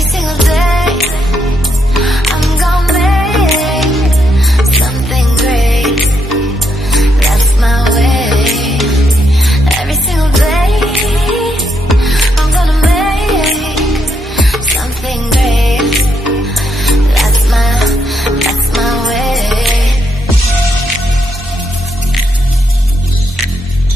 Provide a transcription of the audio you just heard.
every single day.